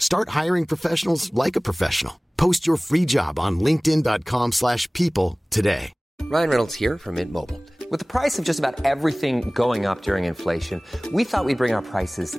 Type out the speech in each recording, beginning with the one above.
Start hiring professionals like a professional. Post your free job on linkedin.com/people slash people today. Ryan Reynolds here from Mint Mobile. With the price of just about everything going up during inflation, we thought we'd bring our prices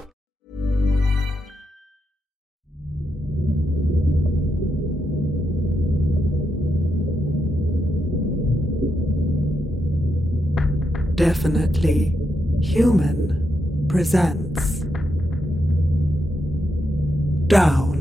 Definitely human presents Down.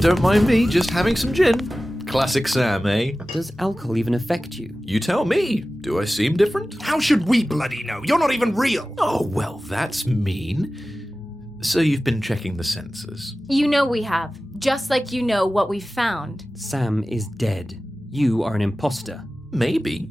Don't mind me, just having some gin. Classic Sam, eh? Does alcohol even affect you? You tell me. Do I seem different? How should we bloody know? You're not even real. Oh, well, that's mean. So you've been checking the sensors. You know we have, just like you know what we found. Sam is dead. You are an imposter. Maybe.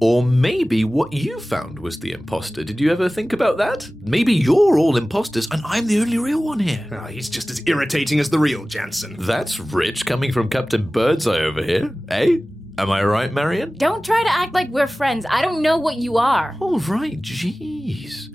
Or maybe what you found was the imposter. Did you ever think about that? Maybe you're all imposters and I'm the only real one here. Ah, he's just as irritating as the real Jansen. That's rich coming from Captain Birdseye over here, eh? Am I right, Marion? Don't try to act like we're friends. I don't know what you are. All right, jeez.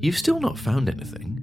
You've still not found anything.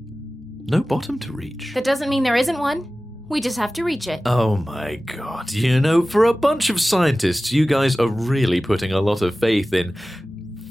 No bottom to reach. That doesn't mean there isn't one. We just have to reach it. Oh my god. You know, for a bunch of scientists, you guys are really putting a lot of faith in.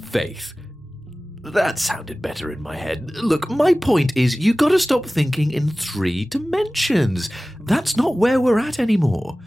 faith. That sounded better in my head. Look, my point is, you gotta stop thinking in three dimensions. That's not where we're at anymore.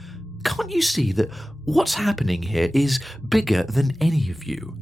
Can't you see that what's happening here is bigger than any of you?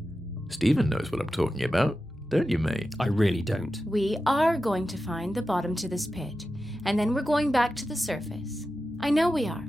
Stephen knows what I'm talking about, don't you, mate? I really don't. We are going to find the bottom to this pit, and then we're going back to the surface. I know we are.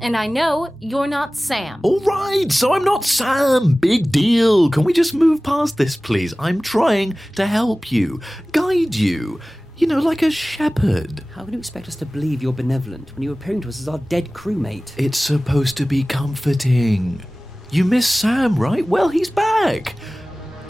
And I know you're not Sam. All right, so I'm not Sam. Big deal. Can we just move past this, please? I'm trying to help you, guide you. You know, like a shepherd. How can you expect us to believe you're benevolent when you're appearing to us as our dead crewmate? It's supposed to be comforting. You miss Sam, right? Well, he's back.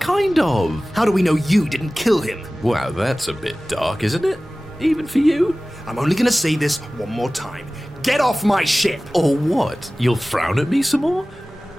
Kind of. How do we know you didn't kill him? Wow, that's a bit dark, isn't it? Even for you? I'm only gonna say this one more time. Get off my ship! Or what? You'll frown at me some more?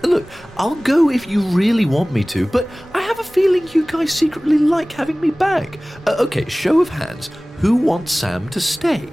Look, I'll go if you really want me to, but I have a feeling you guys secretly like having me back. Uh, okay, show of hands. Who wants Sam to stay?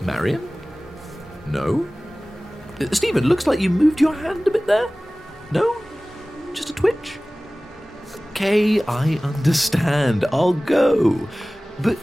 Marion? No? Uh, Stephen, looks like you moved your hand a bit there. No? Just a twitch? Okay, I understand. I'll go. But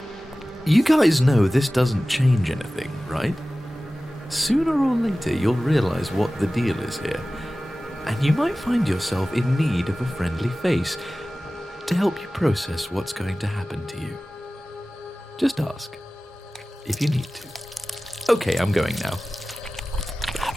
you guys know this doesn't change anything, right? Sooner or later, you'll realize what the deal is here. And you might find yourself in need of a friendly face to help you process what's going to happen to you. Just ask if you need to. Okay, I'm going now.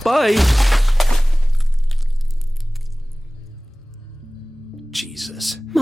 Bye!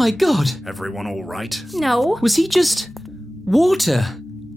My god! Everyone all right? No. Was he just. water?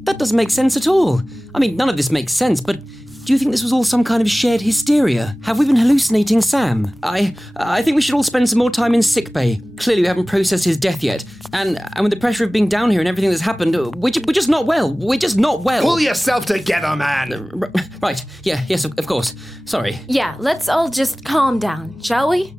That doesn't make sense at all. I mean, none of this makes sense, but Do you think this was all some kind of shared hysteria? Have we been hallucinating Sam? I I think we should all spend some more time in sickbay. Clearly, we haven't processed his death yet, and and with the pressure of being down here and everything that's happened, we're, ju- we're just not well. We're just not well. Pull yourself together, man. Uh, r- right? Yeah. Yes. Of, of course. Sorry. Yeah, let's all just calm down, shall we?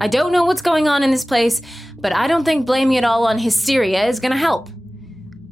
I don't know what's going on in this place, but I don't think blaming it all on hysteria is gonna help.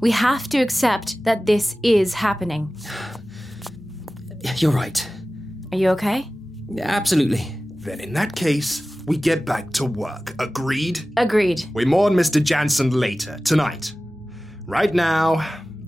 We have to accept that this is happening. You're right. Are you okay? Absolutely. Then in that case, we get back to work. Agreed? Agreed. We mourn Mr. Jansen later, tonight. Right now,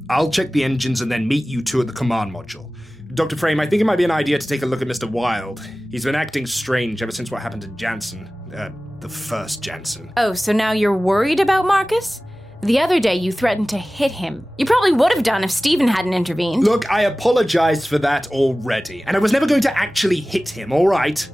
I'll check the engines and then meet you two at the command module. Dr. Frame, I think it might be an idea to take a look at Mr. Wilde. He's been acting strange ever since what happened to Jansen. Uh, the first Jansen. Oh, so now you're worried about Marcus? The other day you threatened to hit him. You probably would have done if Stephen hadn't intervened. Look, I apologized for that already, and I was never going to actually hit him, alright?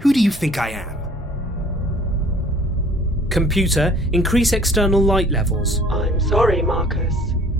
Who do you think I am? Computer, increase external light levels. I'm sorry, Marcus.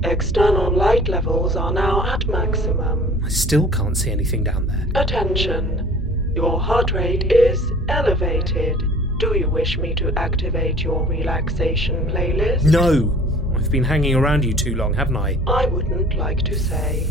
External light levels are now at maximum. I still can't see anything down there. Attention. Your heart rate is elevated. Do you wish me to activate your relaxation playlist? No! I've been hanging around you too long, haven't I? I wouldn't like to say.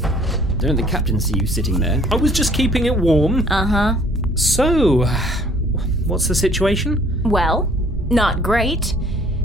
Don't the captain see you sitting there? I was just keeping it warm. Uh huh. So, what's the situation? Well, not great.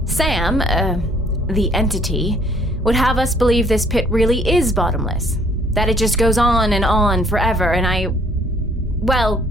Sam, uh, the entity, would have us believe this pit really is bottomless. That it just goes on and on forever, and I. Well,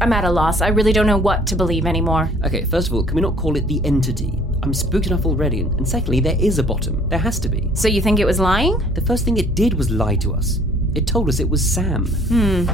I'm at a loss. I really don't know what to believe anymore. Okay, first of all, can we not call it the entity? I'm spooked enough already, and secondly, there is a bottom. There has to be. So you think it was lying? The first thing it did was lie to us. It told us it was Sam. Hmm.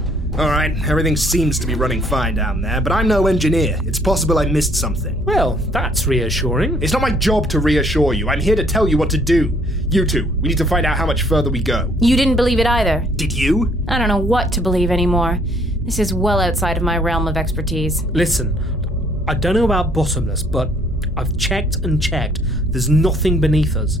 Alright, everything seems to be running fine down there, but I'm no engineer. It's possible I missed something. Well, that's reassuring. It's not my job to reassure you. I'm here to tell you what to do. You two, we need to find out how much further we go. You didn't believe it either. Did you? I don't know what to believe anymore. This is well outside of my realm of expertise. Listen, I don't know about bottomless, but I've checked and checked. There's nothing beneath us.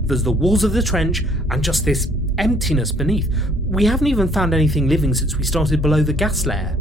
There's the walls of the trench and just this emptiness beneath. We haven't even found anything living since we started below the gas layer.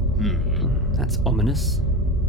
That's ominous.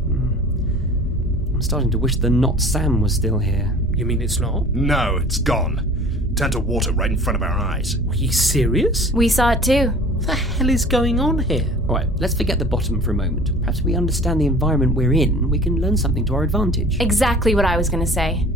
Hmm. I'm starting to wish the not Sam was still here. You mean it's not? No, it's gone. Turned to water right in front of our eyes. Are you serious? We saw it too. What the hell is going on here? All right, let's forget the bottom for a moment. Perhaps if we understand the environment we're in, we can learn something to our advantage. Exactly what I was going to say.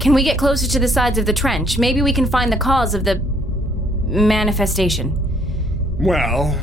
Can we get closer to the sides of the trench? Maybe we can find the cause of the manifestation. Well,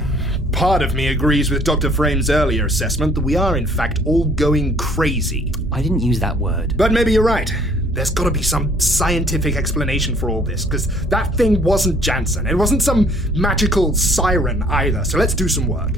part of me agrees with Dr. Frame's earlier assessment that we are, in fact, all going crazy. I didn't use that word. But maybe you're right. There's gotta be some scientific explanation for all this, because that thing wasn't Jansen. It wasn't some magical siren either, so let's do some work.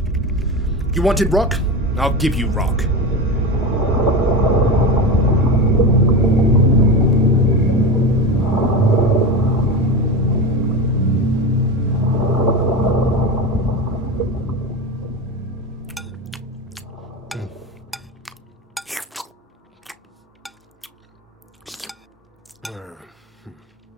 You wanted rock? I'll give you rock.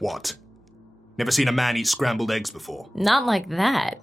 What? Never seen a man eat scrambled eggs before. Not like that.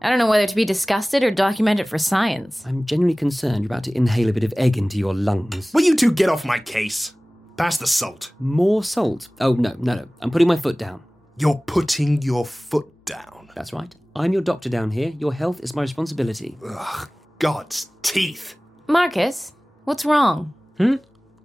I don't know whether to be disgusted or document it for science. I'm genuinely concerned you're about to inhale a bit of egg into your lungs. Will you two get off my case? Pass the salt. More salt? Oh, no, no, no. I'm putting my foot down. You're putting your foot down. That's right. I'm your doctor down here. Your health is my responsibility. Ugh, God's teeth. Marcus, what's wrong? Hmm?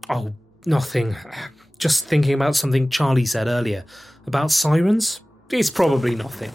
Oh, nothing. Just thinking about something Charlie said earlier about sirens. It's probably nothing.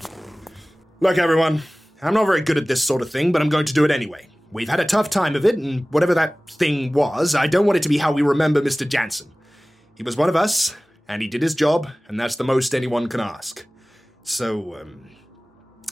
Look, everyone, I'm not very good at this sort of thing, but I'm going to do it anyway. We've had a tough time of it, and whatever that thing was, I don't want it to be how we remember Mr. Jansen. He was one of us, and he did his job, and that's the most anyone can ask. So, um,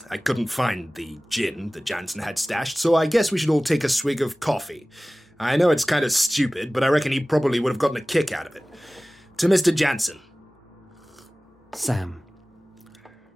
I couldn't find the gin that Jansen had stashed, so I guess we should all take a swig of coffee. I know it's kind of stupid, but I reckon he probably would have gotten a kick out of it. To Mr. Jansen. Sam.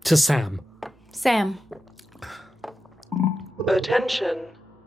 To Sam. Sam. Attention.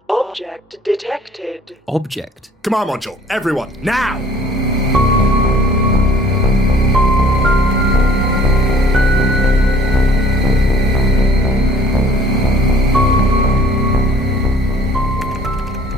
Object detected. Object? Command module, everyone, now!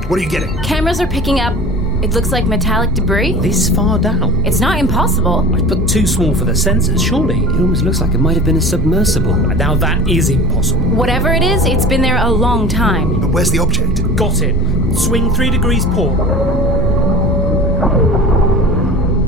What are you getting? Cameras are picking up it looks like metallic debris. This far down? It's not impossible. But too small for the sensors, surely. It almost looks like it might have been a submersible. Now that is impossible. Whatever it is, it's been there a long time. But where's the object? Got it. Swing three degrees port.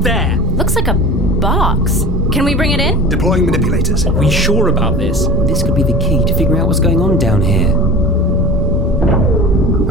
There. Looks like a box. Can we bring it in? Deploying manipulators. Are we sure about this? This could be the key to figure out what's going on down here.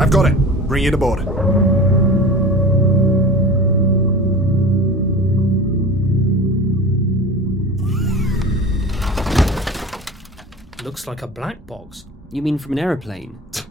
I've got it. Bring it aboard. Looks like a black box. You mean from an aeroplane?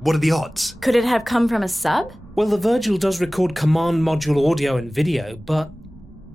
What are the odds? Could it have come from a sub? Well, the Virgil does record command module audio and video, but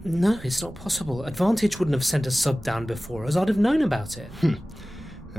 no, it's not possible. Advantage wouldn't have sent a sub down before us. I'd have known about it. Hmm.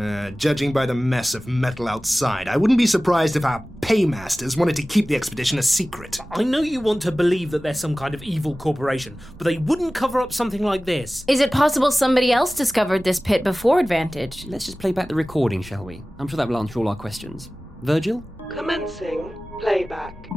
Uh, judging by the mess of metal outside, I wouldn't be surprised if our paymasters wanted to keep the expedition a secret. I know you want to believe that they're some kind of evil corporation, but they wouldn't cover up something like this. Is it possible somebody else discovered this pit before Advantage? Let's just play back the recording, shall we? I'm sure that will answer all our questions. Virgil? Commencing playback.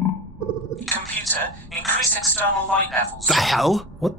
Computer, increase external light levels. The hell? What?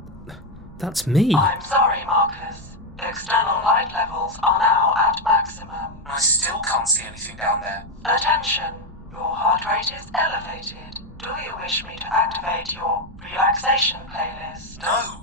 That's me. I'm sorry, Marcus. External light levels are now at maximum. I still can't see anything down there. Attention, your heart rate is elevated. Do you wish me to activate your relaxation playlist? No.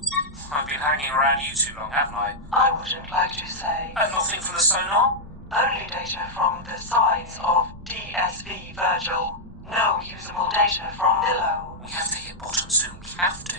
I've been hanging around you too long, haven't I? I wouldn't like to say. And nothing from the sonar? Only data from the sides of DSV Virgil. No usable data from below. We have to hit bottom soon. We have to.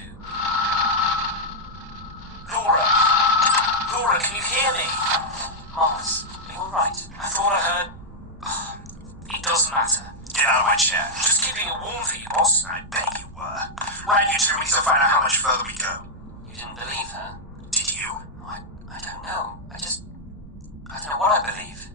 Laura! Laura, can you hear me? Mars, are you alright? I thought I heard. It doesn't matter. Get out of my chair. Just keeping it warm for you, boss. I bet you were. Right, you two, we need to find out how much further we go. You didn't believe her? Did you? I, I don't know. I just. I don't know what I believe.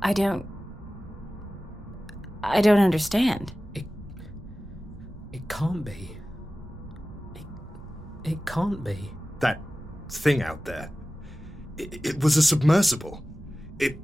I don't. I don't understand. It... It can't be. It, it can't be. That thing out there. It, it was a submersible. It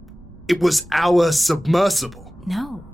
it was our submersible. No.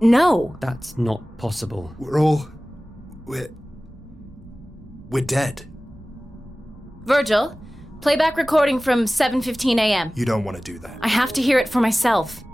No. That's not possible. We're all we're we're dead. Virgil, playback recording from 7:15 a.m. You don't want to do that. I have to hear it for myself.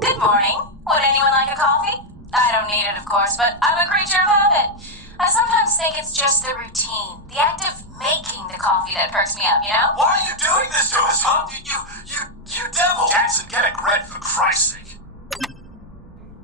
Good morning. Would anyone like a coffee? I don't need it, of course, but I'm a creature of habit. I sometimes think it's just the routine, the act of making the coffee that perks me up, you know? Why are you doing this to us, huh? You, you, you, you devil! Jansen, get a grip for Christ's sake.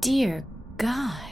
Dear God.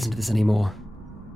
Listen to this anymore.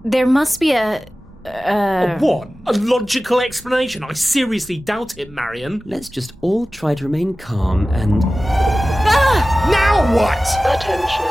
There must be a. Uh, What? A logical explanation? I seriously doubt it, Marion. Let's just all try to remain calm and. Ah! Now what? Attention,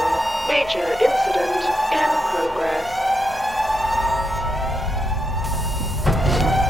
major incident in progress.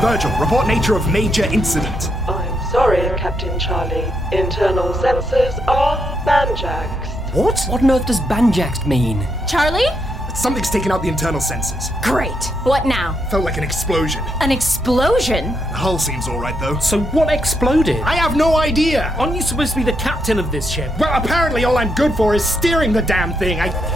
Virgil, report nature of major incident. I'm sorry, Captain Charlie. Internal sensors are banjaxed. What? What on earth does banjaxed mean? Charlie? Something's taken out the internal sensors. Great. What now? Felt like an explosion. An explosion? The hull seems alright though. So what exploded? I have no idea! Aren't you supposed to be the captain of this ship? Well, apparently all I'm good for is steering the damn thing. I.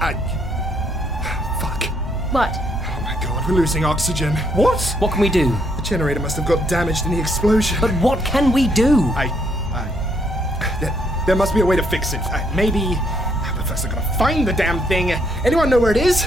I. Fuck. What? Oh my god, we're losing oxygen. What? What can we do? The generator must have got damaged in the explosion. But what can we do? I. I. There, there must be a way to fix it. Uh, maybe. How the fuck's gonna find the damn thing? Anyone know where it is?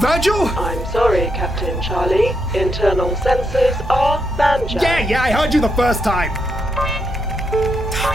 Virgil? I'm sorry, Captain Charlie. Internal sensors are banjo. Yeah, yeah, I heard you the first time.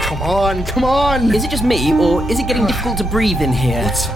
Come on, come on. Is it just me, or is it getting difficult to breathe in here? What's,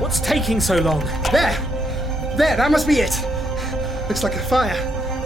what's taking so long? There. There, that must be it. Looks like a fire.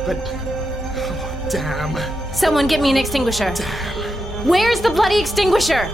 But. Oh, damn. Someone get me an extinguisher. Damn. Where's the bloody extinguisher?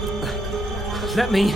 Let me.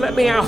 Let me out.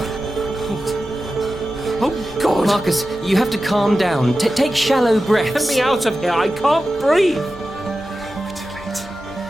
Oh, God. Marcus, you have to calm down. T- take shallow breaths. Let me out of here. I can't breathe. We're too late.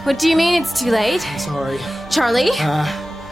What do you mean it's too late? I'm Sorry. Charlie? Uh.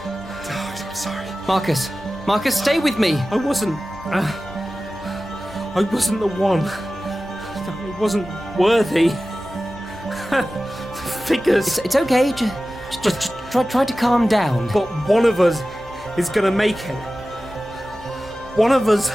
Oh, I'm sorry. Marcus, Marcus, stay with me. I wasn't. Uh, I wasn't the one. I wasn't worthy. Figures. It's, it's okay. Just, just, just try, try to calm down. But one of us is gonna make it. One of us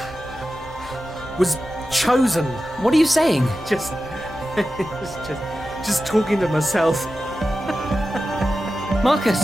was chosen. What are you saying? Just, just, just, just talking to myself. Marcus,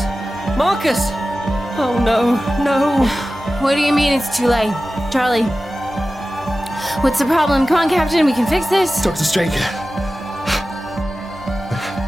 Marcus. Oh no, no. What do you mean it's too late? Charlie. What's the problem? Come on, Captain, we can fix this. Dr. Straker.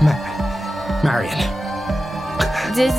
Ma- Marion. Did,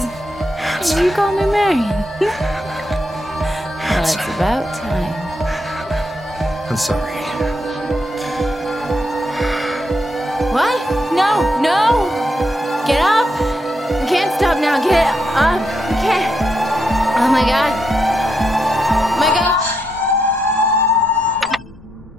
did you call me Marion? well, it's about time. I'm sorry. What? No, no! Get up! We can't stop now. Get up! We can't. Oh my god. Oh my god.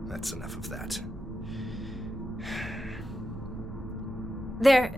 That's enough of that. There.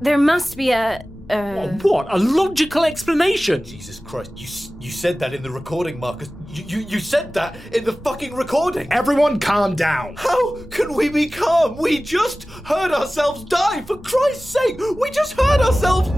There must be a. a uh, What? A logical explanation? Jesus Christ, you you said that in the recording, Marcus. You, you you said that in the fucking recording. Everyone calm down. How can we be calm? We just heard ourselves die. For Christ's sake, we just heard ourselves.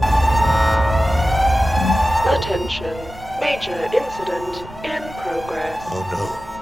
Attention. Major incident in progress. Oh no.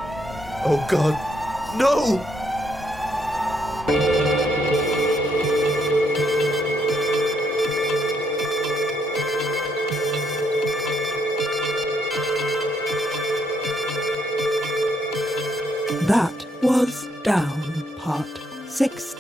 Oh God. No.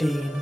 16.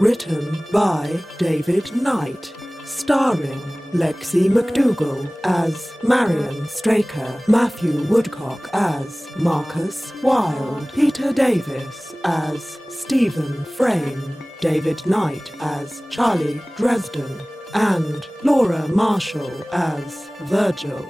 Written by David Knight. Starring Lexi McDougall as Marion Straker, Matthew Woodcock as Marcus Wilde, Peter Davis as Stephen Frame, David Knight as Charlie Dresden, and Laura Marshall as Virgil.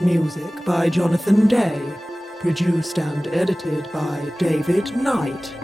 Music by Jonathan Day. Produced and edited by David Knight.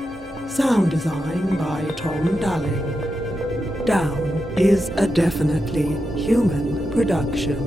Sound design by Tom Dalling. Down is a definitely human production.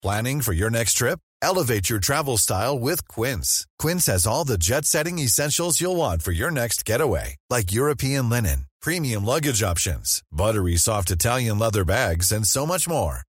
Planning for your next trip? Elevate your travel style with Quince. Quince has all the jet setting essentials you'll want for your next getaway, like European linen, premium luggage options, buttery soft Italian leather bags, and so much more.